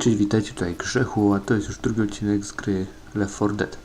Cześć, witajcie tutaj Grzechu, a to jest już drugi odcinek z gry Left 4 Dead.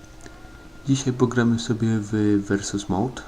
Dzisiaj pogramy sobie w Versus Mode,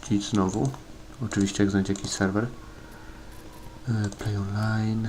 czyli znowu, oczywiście jak znajdzie jakiś serwer. E, Play online.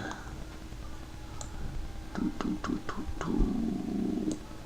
Tu, tu, tu, tu, tu.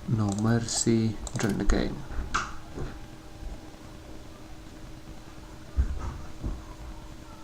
No mercy, join the game.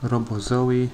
Robo Zoe,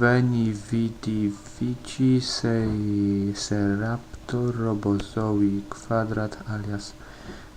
Veni Vidi Vici Sei Seraptor Robozowi Kwadrat alias.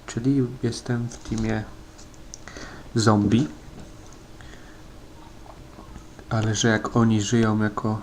Czyli jestem w teamie zombie. Ale że jak oni żyją jako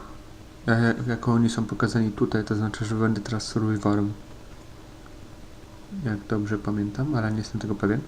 jak, jako oni są pokazani tutaj to znaczy, że będę teraz survivorem. Jak dobrze pamiętam, ale nie jestem tego pewien.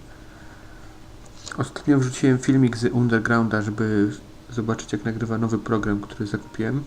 Ostatnio wrzuciłem filmik z Undergrounda, żeby zobaczyć jak nagrywa nowy program, który zakupiłem.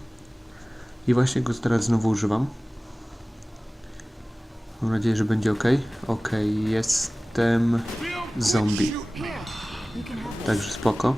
I właśnie go teraz znowu używam. Mam nadzieję, że będzie ok. Ok, jestem zombie. Także spoko.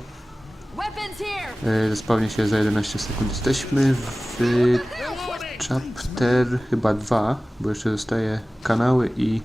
Here! E, się za 11 sekund. Jesteśmy w chapter chyba 2, bo jeszcze zostaje kanały i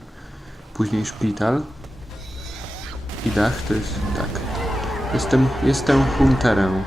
później szpital. I dach to jest tak. Jestem, jestem hunterem.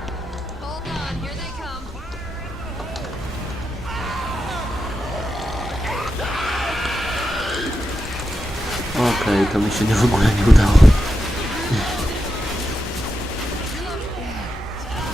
Okej, to mi się nie w ogóle nie udało.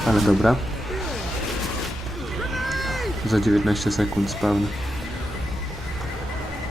Ale dobra. Za 19 sekund spawn.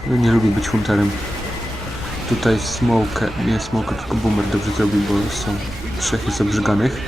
No nie lubię być hunterem. Tutaj smoke, nie smoke, tylko boomer dobrze zrobił, bo są trzech jest obrzyganych.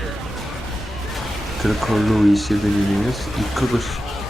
Tylko Louis jedynie nie jest i kogoś...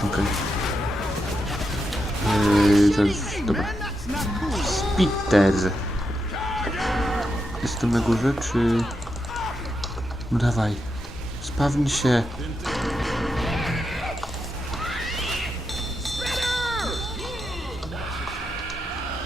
Okej. Yy, zaraz, dobra. Peter. Jestem na górze, czy... No dawaj. Spawnij się.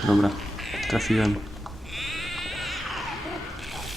Dobra, trafiłem.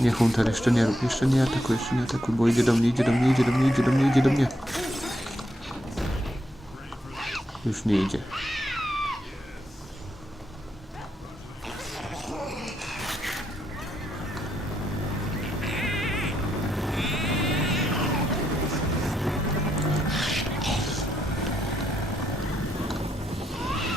Nie, Hunter, jeszcze nie rób, jeszcze nie atakuj, jeszcze nie atakuj, bo idzie do mnie, idzie do mnie, idzie do mnie, idzie do mnie, idzie do mnie. Już nie idzie.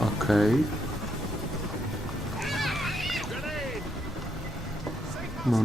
Okej. Mam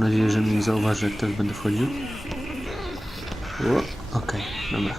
nadzieję, że mnie nie zauważy, jak też będę wchodził. O, Okej, dobra.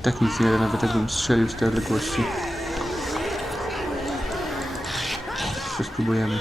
I tak nic nie da, nawet jakbym strzelił z tej odległości. Jeszcze spróbujemy.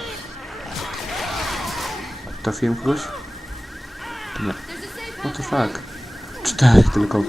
Trafiłem kogoś? Nie. What the fuck? Cztery tylko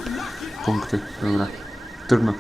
punkty, dobra. Trudno.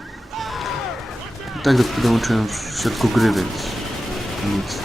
I tak dołączyłem w środku gry, więc nic.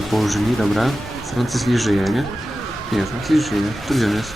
Położyli, dobra. Francis nie żyje, nie? Nie, Francis żyje. Tu gdzie on jest?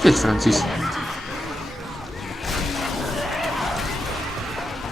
Gdzie jest Francis?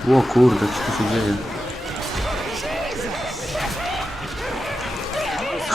Ło kurde, co tu się dzieje?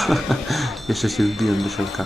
Jeszcze się wbiłem do środka.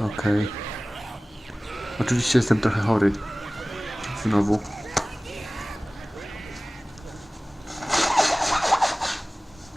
Okej. Oczywiście jestem trochę chory. Znowu.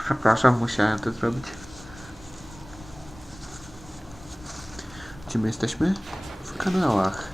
Przepraszam, musiałem to zrobić. Gdzie my jesteśmy? W kanałach.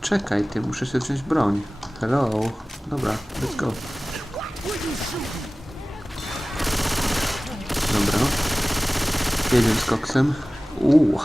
Czekaj, ty, muszę sobie wziąć broń. Hello. Dobra, let's go. Dobra. Jedziemy z koksem. Uuu.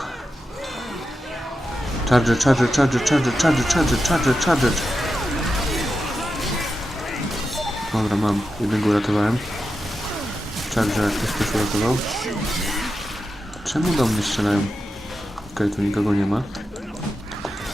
Charger, charger, charger, charger, charger, charger, charger, charger. Dobra, mam. Jednego uratowałem. Charger ktoś też uratował. Czemu do mnie strzelają? Okej, tu nikogo nie ma.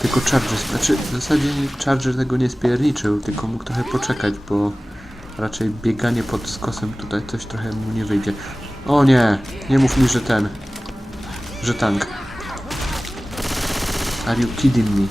Tylko Charger, znaczy w zasadzie Charger tego nie spierniczył, tylko mógł trochę poczekać, bo raczej bieganie pod skosem tutaj coś trochę mu nie wyjdzie. O nie! Nie mów mi, że ten. Że tank. Are you kidding me?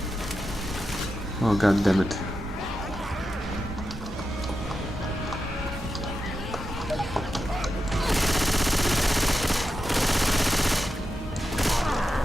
Oh god damn it.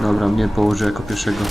Dobra, mnie położy jako pierwszego.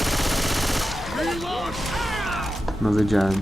No wiedziałem.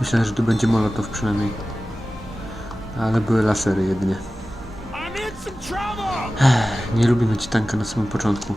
Myślałem, że tu będzie molotow przynajmniej. Ale były lasery jedynie. Nie lubię mieć tanka na samym początku.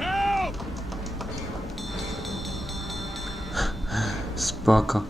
Spoko.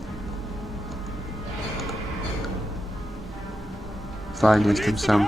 Fajnie, jestem sam.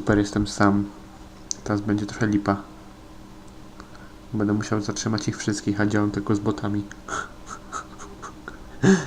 Super, jestem sam. Teraz będzie trochę lipa. Będę musiał zatrzymać ich wszystkich, a działam tylko z botami.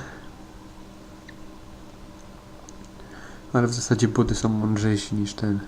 Ale w zasadzie boty są mądrzejsi niż ten,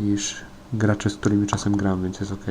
niż gracze, z którymi czasem gram, więc jest ok.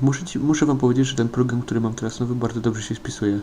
Muszę, ci, muszę wam powiedzieć, że ten program, który mam teraz nowy, bardzo dobrze się spisuje.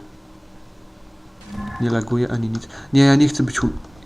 Nie laguje ani nic. Nie, ja nie chcę być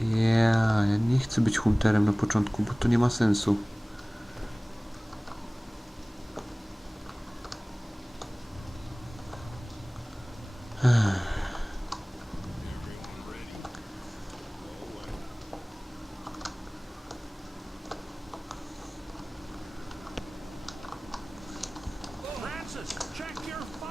hun... Ja, nie chcę być hunterem na początku, bo to nie ma sensu.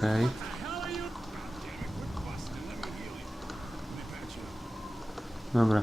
Hell are you? Damn it, quit busting. Let me heal you. Let me patch you up. Dobra.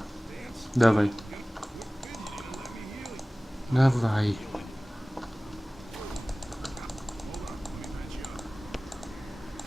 Dawaj. Dawaj.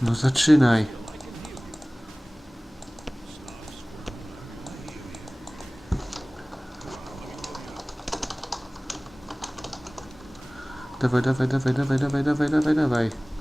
No zaczynaj. Dawaj, dawaj, dawaj, dawaj, dawaj, dawaj, dawaj, dawaj.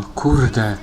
No kurde.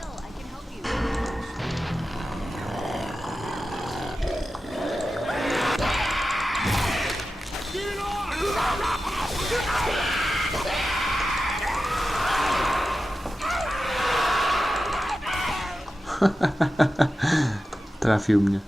Trafił mnie.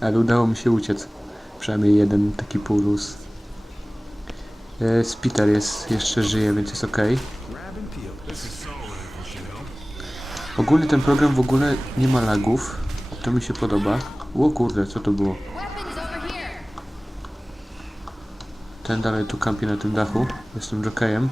Ale udało mi się uciec. Przynajmniej jeden taki pulus. E, Spiter jest, jeszcze żyje, więc jest ok. Ogólnie ten program w ogóle nie ma lagów. To mi się podoba. O kurde, co to było? Ten dalej tu kampi na tym dachu. Jestem jokejem,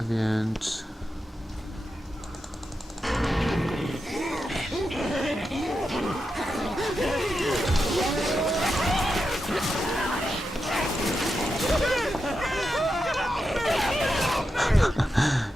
więc...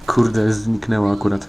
Kurde, zniknęło akurat.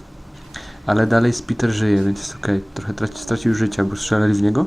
Ale dalej Spiter żyje, więc jest okej. Trochę traci, stracił życia, bo strzelali w niego.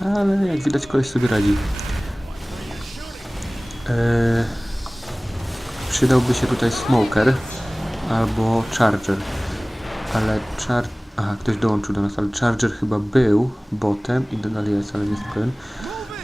Ale jak widać koleś sobie radzi. Eee, przydałby się tutaj Smoker albo Charger. Ale Char... Aha, ktoś dołączył do nas, ale Charger chyba był botem i dalej jest, ale nie jestem pewien.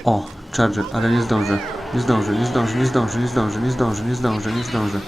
O, Charger, ale nie zdążę. Nie zdążę, nie zdążę, nie zdążę, nie zdążę, nie zdążę, nie zdążę, nie zdążę.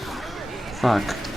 Fuck.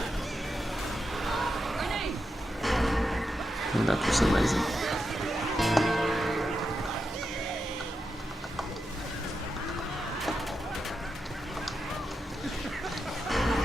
That was amazing.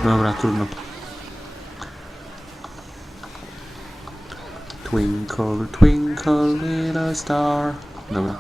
Dobra, trudno. Twinkle, twinkle, little star. Dobra.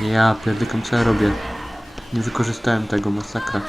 Ja pierdykam, co ja robię? Nie wykorzystałem tego, masakra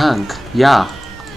tank. Ja.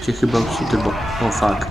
Cię chyba uczy, bo... O, oh, fuck.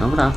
Dobra.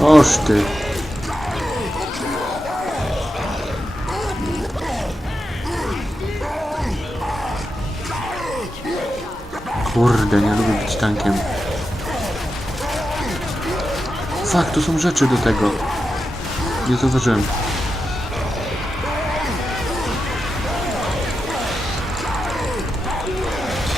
Oż ty. Kurde, nie lubię być tankiem. Fak, tu są rzeczy do tego. Nie zauważyłem.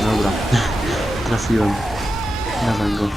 Dobra, trafiłem. Dawaj go.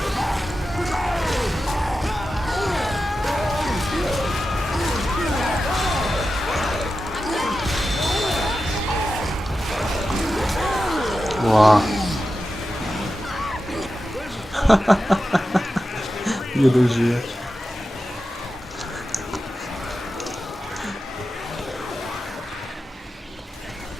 Ła. Jeden żyje.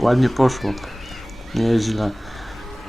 Ładnie poszło. Nieźle.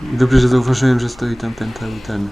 Dobrze, że zauważyłem, że stoi tam ten, ten, ten.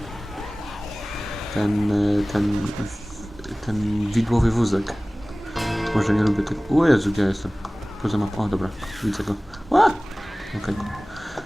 Ten, y, ten, ten widłowy wózek. Może nie lubię tych... O Jezu, gdzie ja jestem? Poza mapą. O, dobra, widzę go. Okej.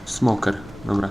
Smoker, dobra.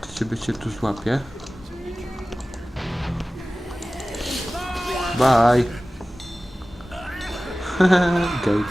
To ciebie cię tu złapię. Bye! Gej.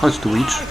Chodź tu, Witch.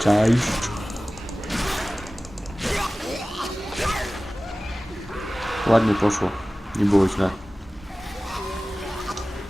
Cześć. Ładnie poszło. Nie było źle.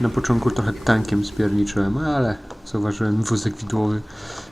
Na początku trochę tankiem spierniczyłem, ale zauważyłem wózek widłowy.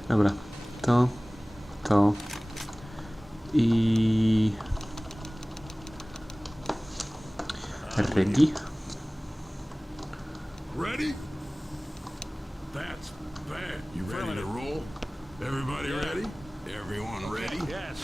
Dobra, to, to i... Ready? Ready? That's bad. You ready to roll? Everybody ready? Everyone ready? Yes.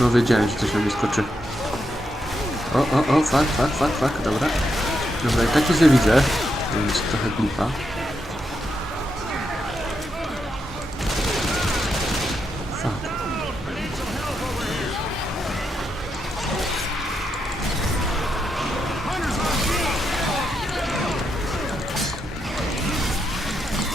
No wiedziałem, że coś na mnie skoczy. O, o, o, fak, fak, fak, fak, dobra. Dobra, i taki się widzę, więc trochę klipa.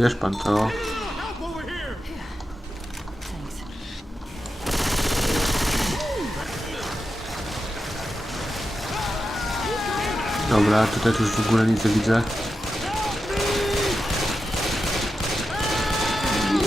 Bierz pan to. Dobra, tutaj tu już w ogóle nic nie widzę.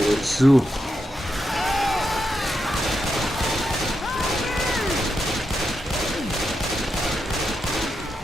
Jezu.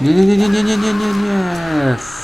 Nie, nie, nie, nie, nie, nie, nie, nie, nie.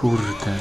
Kurde.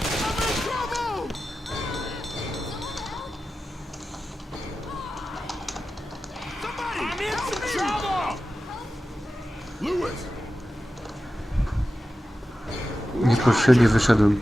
Niepotrzebnie wyszedłem.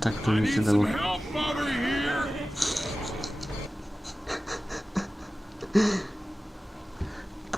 Tak to mi się dało.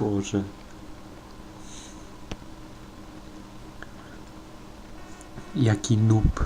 Boże. Jaki noob.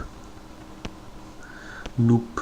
Noob.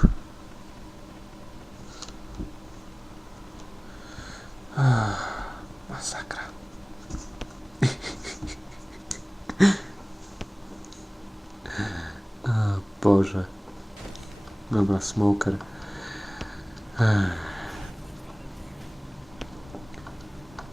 Masakra. A, Boże. Dobra, smoker.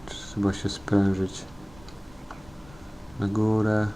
Trzeba się sprężyć. Na górę.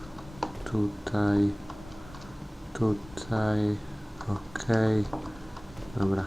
Tutaj. Tutaj. Okej. Dobra.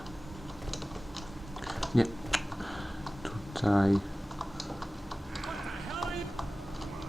Nie. Tutaj.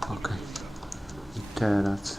Okej. I teraz.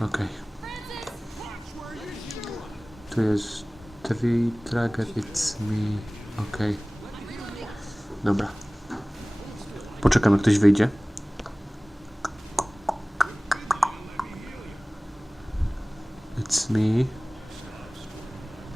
Okej. Tu jest three tracker, it's me. Okej. Dobra. Poczekam jak ktoś wyjdzie. me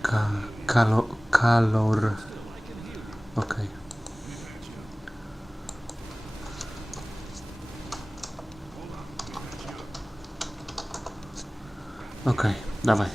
ka kalo kalor. Ok. Ok, dawaj.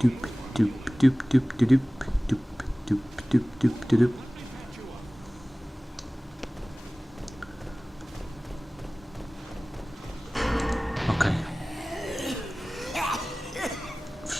Dup, dup, dup, dup, dup, dup, dup, dup, dup, dup, dup.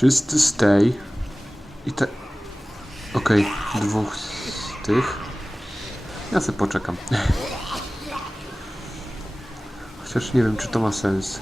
Wszyscy stay. I te... Okej, dwóch z tych. Ja sobie poczekam. Chociaż nie wiem, czy to ma sens.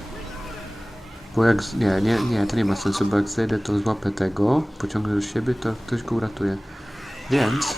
Bo jak... z- Nie, nie, nie, to nie ma sensu, bo jak zejdę, to złapę tego, pociągnę do siebie, to ktoś go uratuje. Więc...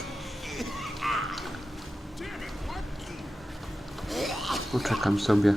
Poczekam sobie.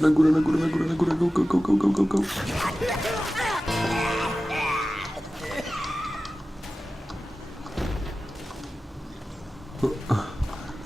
Na górę, na górę, na górę, na górę, go, go, go, go, go, go, go.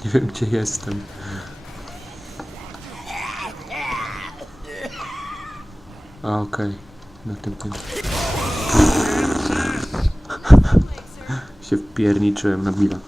Nie wiem, gdzie jestem. A, okej. Na tym tym. się wpierniczyłem na Billa.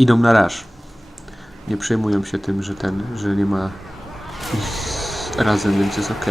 Idą na raż. Nie przejmują się tym, że ten, że nie ma razem, więc jest ok.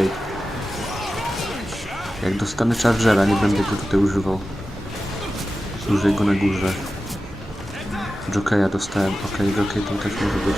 Jak dostanę Chargera, nie będę go tutaj używał. Użyję go na górze. Jokeja dostałem. Ok, Jokej tu też może być.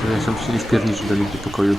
Tylko ja się nie wpierniczy do nich do pokoju.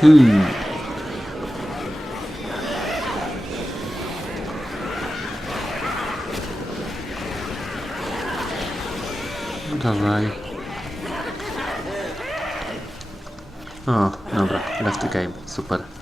Hmm. Dawaj. O, dobra, left the game, super.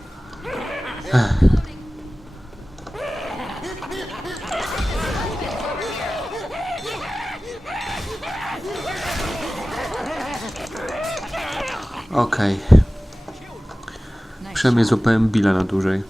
przynajmniej złapałem Billa na dłużej.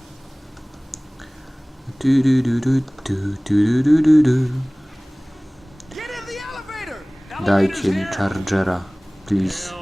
Dajcie mi Chargera, please.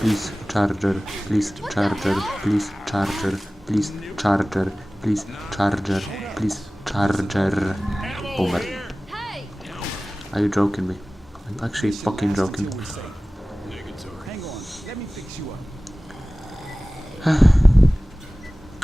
Please Charger, please Charger, please Charger, please Charger, please Charger, please Charger. Boomer. Are you joking me? I'm actually fucking joking.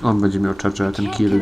On będzie miał charger, ten kill.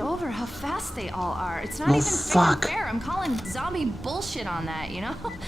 No fuck!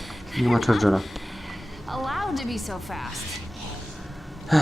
Nie ma chargera.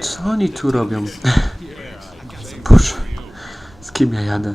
Co oni tu robią? Boże, z kim ja jadę?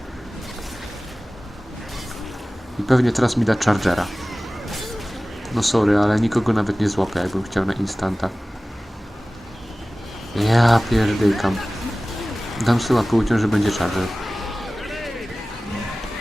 I pewnie teraz mi da Chargera. No sorry, ale nikogo nawet nie złapię, jakbym chciał na instanta. Ja pierdykam. Dam sobie łapę że będzie Charger.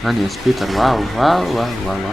A nie, Splitter, wow, wow, wow, wow, wow.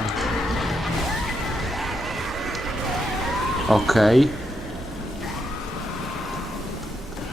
Okej.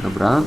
Dobra.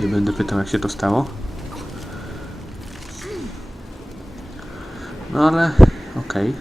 Nie będę pytał, jak się to stało. No ale, okej.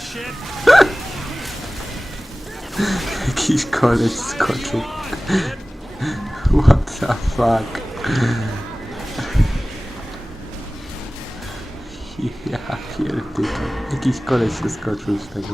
Shit. Jakiś koleś skoczył. What the fuck? Ja pierdolę. Jakiś koleś się skoczył z tego.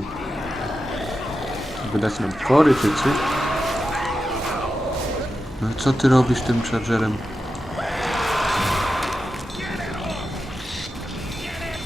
Wydać nam fory czy czy? No co ty robisz tym chargerem?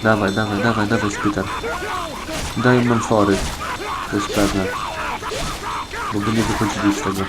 Dawaj, dawaj, dawaj, dawaj, Spitar. Dają nam fory. To jest pewne. Bo by nie wychodzili z tego.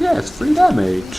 Yes, free damage.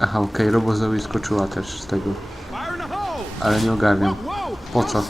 Aha, okej, Robozoe skoczyła też z tego. Ale nie ogarniam. Po co?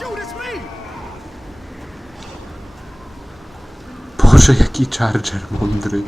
Boże, jaki charger mądry.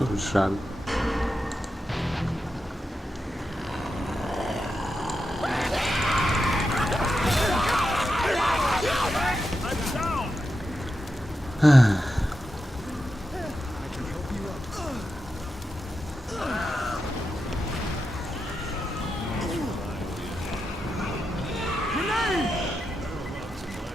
O, Żal.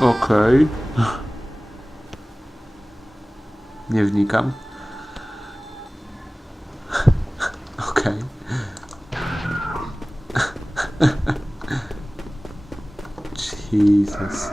Okej. Nie wnikam. Okej. Jesus.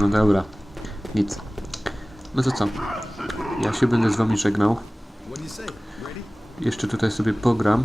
No dobra. Nic. No to co? Ja się będę z wami żegnał. Jeszcze tutaj sobie pogram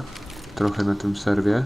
trochę na tym serwie.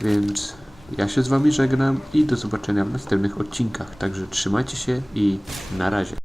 Więc ja się z wami żegnam i do zobaczenia w następnych odcinkach. Także trzymajcie się i na razie.